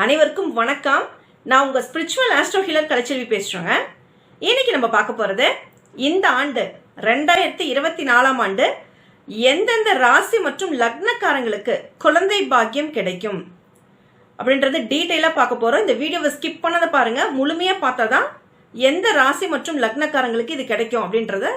அனைவருக்கும் வணக்கம். நான் உங்க ஸ்பிரிச்சுவல் ஆஸ்ட்ரோ ஹீலர் கலைச்செல்வி பேசுறேங்க. இன்னைக்கு நம்ம பார்க்க போறது இந்த ஆண்டு ரெண்டாயிரத்தி இருபத்தி நாலாம் ஆண்டு எந்தெந்த ராசி மற்றும் லக்னக்காரங்களுக்கு குழந்தை பாக்கியம் கிடைக்கும் அப்படின்றது டீட்டெயிலாக பார்க்க போறோம். இந்த வீடியோவை ஸ்கிப் பண்ணதை பாருங்க. முழுமையா பார்த்தா தான் எந்த ராசி மற்றும் லக்னக்காரங்களுக்கு இது கிடைக்கும் அப்படின்றத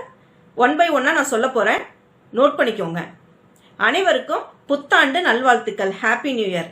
ஒன் பை ஒன்னா நான் சொல்ல போறேன். நோட் பண்ணிக்கோங்க. அனைவருக்கும் புத்தாண்டு நல்வாழ்த்துக்கள். ஹாப்பி நியூ இயர்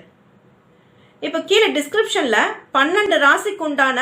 இப்போ கீழே டிஸ்கிரிப்ஷனில் பன்னெண்டு ராசிக்கு உண்டான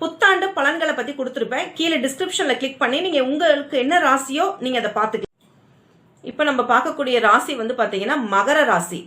புத்தாண்டு பலன்களை பற்றி கொடுத்துருப்பேன். கீழே டிஸ்கிரிப்ஷனில் கிளிக் பண்ணி நீங்கள் உங்களுக்கு என்ன ராசியோ நீங்கள் அதை பார்த்துக்கலாம். இப்போ நம்ம பார்க்கக்கூடிய ராசி வந்து பார்த்தீங்கன்னா மகர ராசி.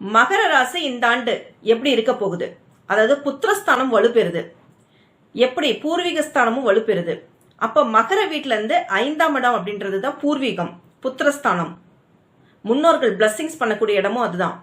மகர ராசி இந்த ஆண்டு எப்படி இருக்க போகுது? அதாவது புத்திரஸ்தானம் வலுப்பெறுது. எப்படி? பூர்வீக ஸ்தானமும் வலுப்பெறுது. அப்போ மகர வீட்டிலேருந்து ஐந்தாம் இடம் அப்படின்றது தான் பூர்வீகம் புத்திரஸ்தானம். முன்னோர்கள் பிளஸ்ஸிங்ஸ் பண்ணக்கூடிய இடமும் அதுதான்.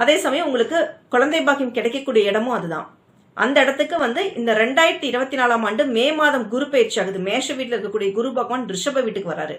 அதே சமயம் உங்களுக்கு குழந்தை பாக்கியம் கிடைக்கக்கூடிய இடமும் அதுதான். அந்த இடத்துக்கு வந்து இந்த ரெண்டாயிரத்தி இருபத்தி நாலாம் ஆண்டு மே மாதம் குரு பயிற்சி ஆகுது. மேஷ வீட்டில் இருக்கக்கூடிய குரு பகவான் ரிஷப வீட்டுக்கு வராரு.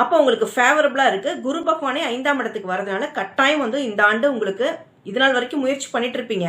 அப்போ உங்களுக்கு ஃபேவரபிளா இருக்கு. குரு பகவானே ஐந்தாம் இடத்துக்கு வரதுனால கட்டாயம் வந்து இந்த ஆண்டு உங்களுக்கு இது நாள் வரைக்கும் முயற்சி பண்ணிட்டு இருப்பீங்க.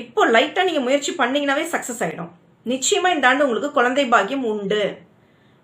இப்போ லைட்டா நீங்க முயற்சி பண்ணீங்கன்னாவே சக்சஸ் ஆயிடும். நிச்சயமா இந்த ஆண்டு உங்களுக்கு குழந்தை பாக்கியம் உண்டு.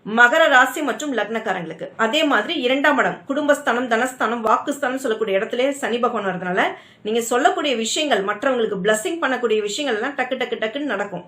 மகர ராசி மற்றும் லக்னக்காரங்களுக்கு. அதே மாதிரி இரண்டாம் இடம் குடும்பஸ்தானம் தனஸ்தானம் வாக்குஸ்தானம் சொல்லக்கூடிய இடத்துல சனி பகவான் வரதுனால நீங்க சொல்லக்கூடிய விஷயங்கள் மற்றவங்களுக்கு பிளஸ்ஸிங் பண்ணக்கூடிய விஷயங்கள் எல்லாம் டக்கு டக்கு டக்குன்னு நடக்கும்.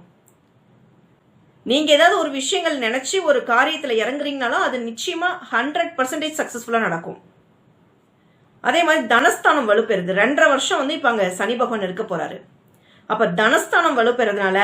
நீங்க ஏதாவது ஒரு விஷயங்கள் நினைச்சு ஒரு காரியத்துல இறங்குறீங்கனாலும் அது நிச்சயமா ஹண்ட்ரட் பர்சன்டேஜ் சக்சஸ்ஃபுல்லா நடக்கும். அதே மாதிரி தனஸ்தானம் வலுப்பெறுது. ரெண்டரை வருஷம் வந்து இப்ப அங்க சனி பகவான் இருக்க போறாரு. அப்ப தனஸ்தானம் வலுப்பெறதுனால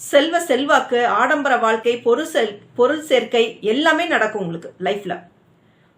செல்வ செல்வாக்கு ஆடம்பர வாழ்க்கை பொருள் செல் பொருள் சேர்க்கை எல்லாமே நடக்கும் உங்களுக்கு லைஃப்ல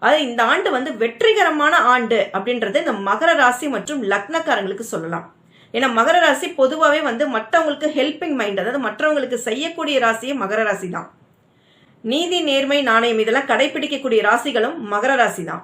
அது இந்த ஆண்டு வந்து வெற்றிகரமான ஆண்டு அப்படின்றது இந்த மகர ராசி மற்றும் லக்னக்காரங்களுக்கு சொல்லலாம். ஏன்னா மகர ராசி பொதுவாகவே வந்து மற்றவங்களுக்கு ஹெல்பிங் மைண்ட் அதாவது மற்றவங்களுக்கு செய்யக்கூடிய ராசியே மகர ராசி தான். நீதி நேர்மை நாணயம் இதெல்லாம் கடைபிடிக்கக்கூடிய ராசிகளும் மகர ராசி தான்.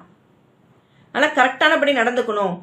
ஆனால் கரெக்டானபடி நடந்துக்கணும்.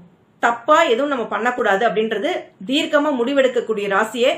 தப்பா எதுவும் நம்ம பண்ணக்கூடாது அப்படின்றது தீர்க்கமாக முடிவெடுக்கக்கூடிய ராசியே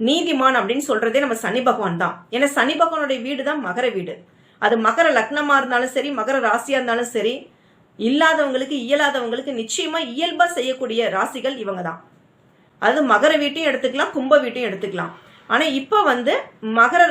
நீதிமான் அப்படின்னு சொல்றதே நம்ம சனி பகவான் தான். ஏன்னா சனி பகவானுடைய வீடு தான் மகர வீடு. அது மகர லக்னமா இருந்தாலும் சரி மகர ராசியா இருந்தாலும் சரி இல்லாதவங்களுக்கு இயலாதவங்களுக்கு நிச்சயமா இயல்பா செய்யக்கூடிய ராசிகள் இவங்க தான். அது மகர வீட்டையும் எடுத்துக்கலாம் கும்ப வீட்டையும் எடுத்துக்கலாம். ஆனா இப்போ வந்து மகர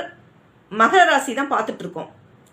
மகர ராசி தான் பார்த்துட்டு இருக்கோம்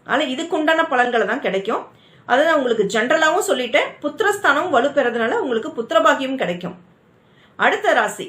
ஆனா இதுக்கு உண்டான பலன்களை தான் கிடைக்கும். அதுதான் உங்களுக்கு ஜென்ரலாகவும் சொல்லிட்டு புத்திரஸ்தானமும் வலுப்பெறதுனால உங்களுக்கு புத்திரபாகியம் கிடைக்கும். அடுத்த ராசி.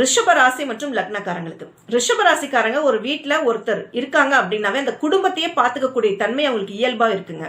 ரிஷபராசி மற்றும் லக்னக்காரங்களுக்கு. ரிஷபராசிக்காரங்க ஒரு வீட்டில் ஒருத்தர் இருக்காங்க அப்படின்னாவே அந்த குடும்பத்தையே பார்த்துக்கக்கூடிய தன்மை அவங்களுக்கு இயல்பாக இருக்குங்க.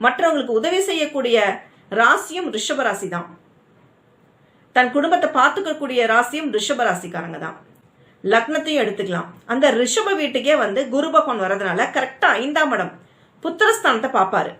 மற்றவங்களுக்கு உதவி செய்யக்கூடிய ராசியும் ரிஷபராசி தான் தன் குடும்பத்தை பார்த்துக்கக்கூடிய ராசியும் ரிஷபராசிக்காரங்க தான். லக்னத்தையும் எடுத்துக்கலாம். அந்த ரிஷப வீட்டுக்கே வந்து குரு பகவான் வரதுனால கரெக்டாக ஐந்தாம் இடம் புத்திரஸ்தானத்தை பார்ப்பாரு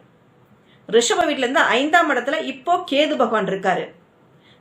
ரிஷப வீட்டிலேருந்து ஐந்தாம் இடத்துல இப்போ கேது பகவான் இருக்காரு.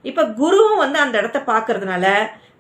இப்போ குருவும் வந்து அந்த இடத்த பார்க்கறதுனால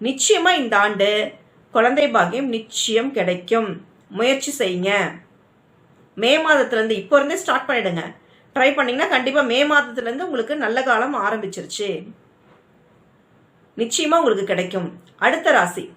நிச்சயமா இந்த ஆண்டு குழந்தை பாக்கியம் நிச்சயம் கிடைக்கும். முயற்சி செய்யுங்க. மே மாதத்துலேருந்து இப்போ இருந்தே ஸ்டார்ட் பண்ணிடுங்க. ட்ரை பண்ணீங்கன்னா கண்டிப்பா மே மாதத்துலேருந்து உங்களுக்கு நல்ல காலம் ஆரம்பிச்சிருச்சு. நிச்சயமா உங்களுக்கு கிடைக்கும். அடுத்த ராசி.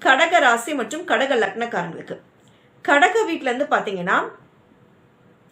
கடக ராசி மற்றும் கடக லக்னக்காரங்களுக்கு. கடக வீட்டிலேருந்து பார்த்தீங்கன்னா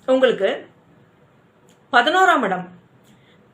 உங்களுக்கு பதினோராம் இடம்.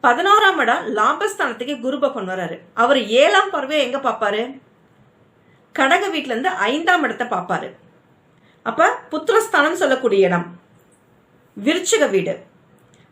பதினோராம் இடம் லாபஸ்தானத்துக்கு குரு பகவான் வர்றாரு. அவர் ஏழாம் பார்வையை எங்க பார்ப்பாரு? கடக வீட்டிலேருந்து ஐந்தாம் இடத்தை பார்ப்பாரு. அப்ப புத்திரஸ்தானம் சொல்லக்கூடிய இடம். விருச்சிக வீடு.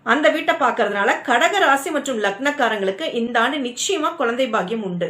அந்த வீட்டை பார்க்கறதுனால கடக ராசி மற்றும் லக்னக்காரங்களுக்கு இந்த ஆண்டு நிச்சயமா குழந்தை பாக்கியம் உண்டு.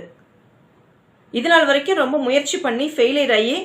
இது நாள் வரைக்கும் ரொம்ப முயற்சி பண்ணி ஃபெயிலியர் ஆகி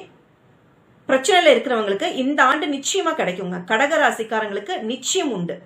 பிரச்சனையில் இருக்கிறவங்களுக்கு இந்த ஆண்டு நிச்சயமா கிடைக்குங்க. கடக ராசிக்காரங்களுக்கு நிச்சயம் உண்டு.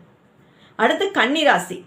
அடுத்து கன்னி ராசி.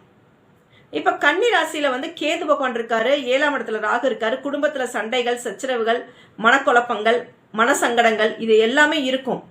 இப்ப கன்னி ராசியில வந்து கேது பகவான் இருக்காரு ஏழாம் இடத்துல ராகு இருக்காரு குடும்பத்துல சண்டைகள் சச்சரவுகள் மனக்குழப்பங்கள் மனசங்கடங்கள் இது எல்லாமே இருக்கும்.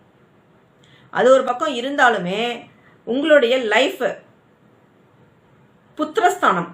அது ஒரு பக்கம் இருந்தாலுமே உங்களுடைய லைஃப் புத்திரஸ்தானம்.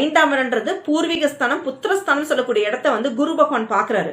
ஐந்தாம் இடம்ன்றது பூர்வீக ஸ்தானம் புத்திரஸ்தானம் சொல்லக்கூடிய இடத்த வந்து குரு பகவான் பாக்குறாரு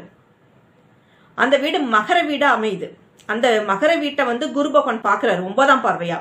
அந்த வீடு மகர வீடா அமையுது. அந்த மகர வீட்டை வந்து குரு பகவான் பாக்குறாரு ஒன்பதாம் பார்வையா?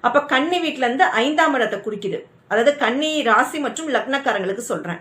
அப்ப கன்னி வீட்டுல இருந்து ஐந்தாம் இடத்தை குறிக்குது. அதாவது கன்னி ராசி மற்றும் லக்னக்காரங்களுக்கு சொல்றேன்.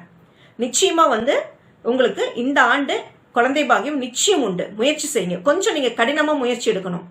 நிச்சயமா வந்து உங்களுக்கு இந்த ஆண்டு குழந்தை பாகியம் நிச்சயம் உண்டு. முயற்சி செய்யுங்க. கொஞ்சம் நீங்க கடினமா முயற்சி எடுக்கணும்.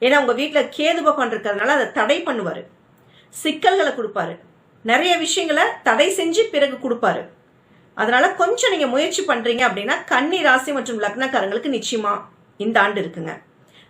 ஏன்னா உங்க வீட்டுல கேது பகவான் இருக்கிறதுனால அதை தடை பண்ணுவாரு. சிக்கல்களை கொடுப்பாரு. நிறைய விஷயங்களை தடை செஞ்சு பிறகு கொடுப்பாரு. அதனால கொஞ்சம் நீங்க முயற்சி பண்றீங்க அப்படின்னா கன்னி ராசி மற்றும் லக்னக்காரங்களுக்கு நிச்சயமா இந்த ஆண்டு இருக்குங்க.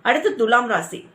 அடுத்து துலாம் ராசி.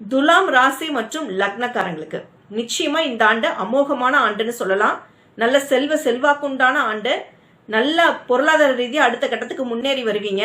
துலாம் ராசி மற்றும் லக்னக்காரங்களுக்கு. நிச்சயமா இந்த ஆண்டு அமோகமான ஆண்டுன்னு சொல்லலாம். நல்ல செல்வ செல்வாக்குண்டான ஆண்டு. நல்ல பொருளாதார ரீதியா அடுத்த கட்டத்துக்கு முன்னேறி வருவீங்க.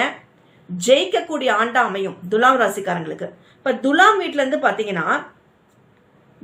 ஜெயிக்கக்கூடிய ஆண்டா அமையும் துலாம் ராசிக்காரங்களுக்கு. இப்ப துலாம் வீட்டுல இருந்து பாத்தீங்கன்னா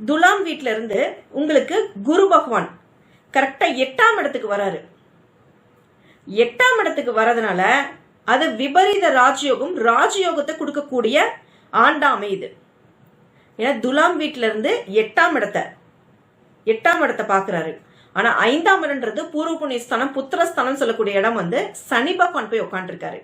துலாம் வீட்டுல இருந்து உங்களுக்கு குரு பகவான் கரெக்டா எட்டாம் இடத்துக்கு வராரு. எட்டாம் இடத்துக்கு வரதுனால அது விபரீத ராஜயோகம் ராஜயோகத்தை கொடுக்கக்கூடிய ஆண்டா அமையுது. ஏன்னா துலாம் வீட்டில இருந்து எட்டாம் இடத்தை எட்டாம் இடத்தை பாக்குறாரு ஆனா ஐந்தாம் இடம்ன்றது பூர்வ புண்ணியஸ்தானம் புத்திரஸ்தானம் சொல்லக்கூடிய இடம் வந்து சனி பகவான் போய் உட்காந்துருக்காரு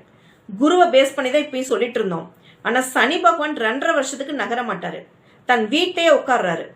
குருவை பேஸ் பண்ணி தான் இப்பயும் சொல்லிட்டு இருந்தோம். ஆனா சனி பகவான் ரெண்டரை வருஷத்துக்கு நகர மாட்டாரு. தன் வீட்லயே உட்கார்றாரு.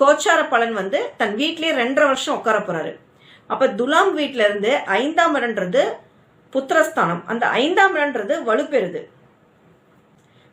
கோச்சார பலன் வந்து தன் வீட்லயே ரெண்டரை வருஷம் உட்கார போறாரு. அப்ப துலாம் வீட்ல இருந்து ஐந்தாம் இடம்ன்றது புத்திரஸ்தானம். அந்த ஐந்தாம் இடம்ன்றது வலுப்பெறுது.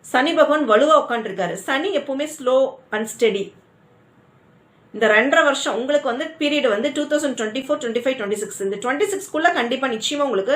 சனி பகவான் வலுவா உட்காந்துருக்காரு சனி எப்பவுமே ஸ்லோ அண்ட் ஸ்டெடி இந்த ரெண்டரை வருஷம் உங்களுக்கு வந்து பீரியட் வந்து two thousand twenty four twenty five twenty six இந்த டுவெண்ட்டி சிக்ஸ்க்குள்ள கண்டிப்பா நிச்சயமா உங்களுக்கு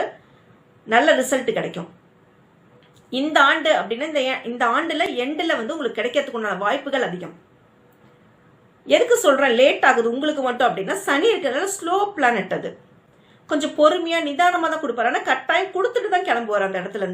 நல்ல ரிசல்ட் கிடைக்கும். இந்த ஆண்டு அப்படின்னா இந்த இந்த ஆண்டுல எண்டில் வந்து உங்களுக்கு கிடைக்கிறதுக்கு உண்டான வாய்ப்புகள் அதிகம். எதுக்கு சொல்றேன்? லேட் ஆகுது உங்களுக்கு மட்டும் அப்படின்னா சனி இருக்கிறதுனால ஸ்லோ பிளானட் அது. கொஞ்சம் பொறுமையா நிதானமா தான் கொடுப்பாரு. ஆனா கட்டாயம் கொடுத்துட்டு தான் கிளம்புவார் அந்த இடத்துல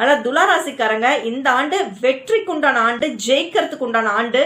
ஆனால் துளாராசிக்காரங்க இந்த ஆண்டு வெற்றிக்கு உண்டான ஆண்டு ஜெயிக்கிறதுக்கு உண்டான ஆண்டு.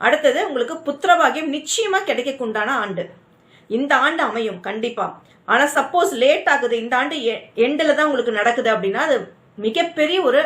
அடுத்தது உங்களுக்கு புத்திரபாகியம் நிச்சயமா கிடைக்கக்குண்டான உண்டான ஆண்டு. இந்த ஆண்டு அமையும் கண்டிப்பா. ஆனா சப்போஸ் லேட் ஆகுது இந்த ஆண்டு எண்டில் தான் உங்களுக்கு நடக்குது அப்படின்னா அது மிகப்பெரிய ஒரு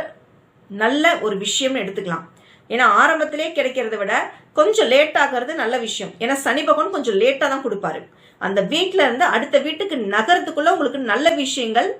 நல்ல ஒரு விஷயம்னு எடுத்துக்கலாம். ஏன்னா ஆரம்பத்திலே கிடைக்கிறத விட கொஞ்சம் லேட் ஆகிறது நல்ல விஷயம். ஏன்னா சனி பகவான் கொஞ்சம் லேட்டாக தான் கொடுப்பாரு. அந்த வீட்டில இருந்து அடுத்த வீட்டுக்கு நகரத்துக்குள்ள உங்களுக்கு நல்ல விஷயங்கள்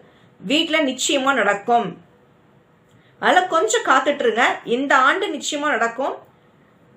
வீட்டில் நிச்சயமா நடக்கும். அதில் கொஞ்சம் காத்துட்ருங்க. இந்த ஆண்டு நிச்சயமாக நடக்கும்.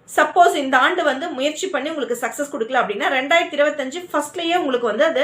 சப்போஸ் இந்த ஆண்டு வந்து முயற்சி பண்ணி உங்களுக்கு சக்ஸஸ் கொடுக்கல அப்படின்னா ரெண்டாயிரத்தி இருபத்தஞ்சு ஃபர்ஸ்ட்லேயே உங்களுக்கு வந்து அது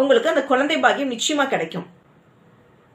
உங்களுக்கு அந்த குழந்தை பாக்கியம் நிச்சயமாக கிடைக்கும்.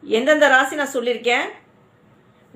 எந்தெந்த ராசி நான் சொல்லியிருக்கேன்?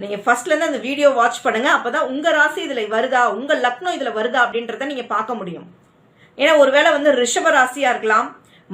நீங்கள் ஃபர்ஸ்ட்லேருந்து அந்த வீடியோ வாட்ச் பண்ணுங்க. அப்பதான் உங்கள் ராசி இதில் வருதா உங்கள் லக்னம் இதில் வருதா அப்படின்றத நீங்கள் பார்க்க முடியும். ஏன்னா ஒருவேளை வந்து ரிஷப ராசியாக இருக்கலாம்.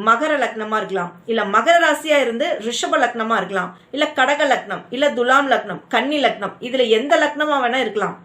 மகர லக்னமா இருக்கலாம். இல்ல மகர ராசியா இருந்து ரிஷப லக்னமா இருக்கலாம். இல்ல கடக லக்னம் இல்ல துலாம் லக்னம் கன்னி லக்னம் இதுல எந்த லக்னமா வேணா இருக்கலாம்.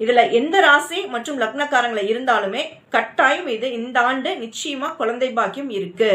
இதுல எந்த ராசி மற்றும் லக்னக்காரங்களை இருந்தாலுமே கட்டாயம் இது இந்த ஆண்டு நிச்சயமா குழந்தை பாக்கியம் இருக்கு.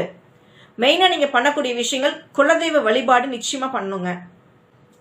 மெயினா நீங்க பண்ணக்கூடிய விஷயங்கள் குலதெய்வ வழிபாடு நிச்சயமா பண்ணுங்க.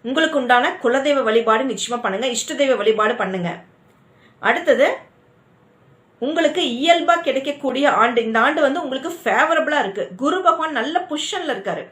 உங்களுக்கு உண்டான குலதெய்வ வழிபாடு நிச்சயமா பண்ணுங்க. இஷ்ட தெய்வ வழிபாடு பண்ணுங்க. அடுத்தது உங்களுக்கு இயல்பா கிடைக்கக்கூடிய ஆண்டு இந்த ஆண்டு வந்து உங்களுக்கு ஃபேவரபிளா இருக்கு. குரு பகவான் நல்ல பொசிஷன்ல இருக்காரு.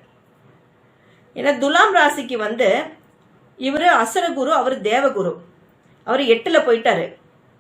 ஏன்னா துலாம் ராசிக்கு வந்து இவர் அசரகுரு அவர் தேவகுரு அவர் எட்டுல போயிட்டாரு.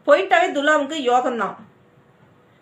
போயிட்டாவே துலாமுக்கு யோகம் தான்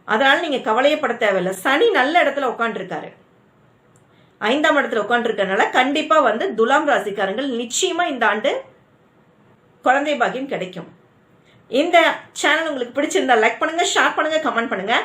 அதனால நீங்க கவலையப்பட தேவையில்லை. சனி நல்ல இடத்துல உட்காந்துருக்காரு ஐந்தாம் இடத்துல உட்காந்துருக்கனால கண்டிப்பா வந்து துலாம் ராசிக்காரங்கள் நிச்சயமா இந்த ஆண்டு குழந்தை பாக்கியம் கிடைக்கும். இந்த சேனல் உங்களுக்கு பிடிச்சிருந்தா லைக் பண்ணுங்க ஷேர் பண்ணுங்க கமெண்ட் பண்ணுங்க.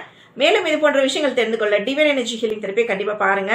மேலும் இது போன்ற விஷயங்கள் தெரிந்து கொள்ள டிவைன் எனர்ஜி ஹீலிங் தெரப்பியை கண்டிப்பாக பாருங்க.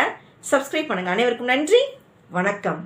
சப்ஸ்கிரைப் பண்ணுங்க. அனைவருக்கும் நன்றி. வணக்கம்.